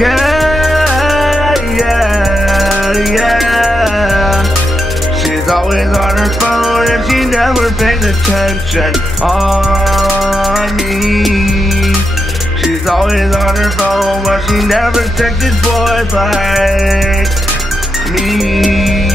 Yeah, yeah, yeah. She's always on her phone and she never pays attention on me. She's always on her phone, but she never texted boys like me.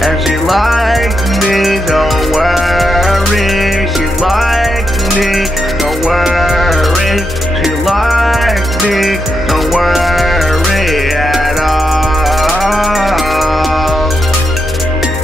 And she likes me, don't worry. She likes me, don't worry. She likes me, don't worry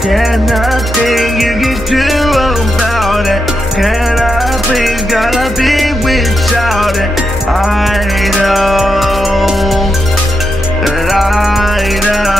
There's nothing you can do about it. Can I please gotta be without it? I know, and I know,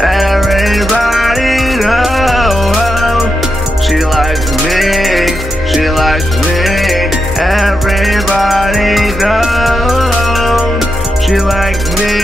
everybody knows she likes me, she likes me, everybody knows she likes me,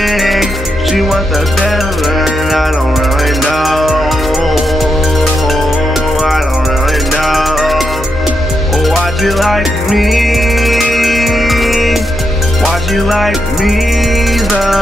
she wants the best, and I don't really know, I don't really know. Why'd you like me? Why'd you like me though?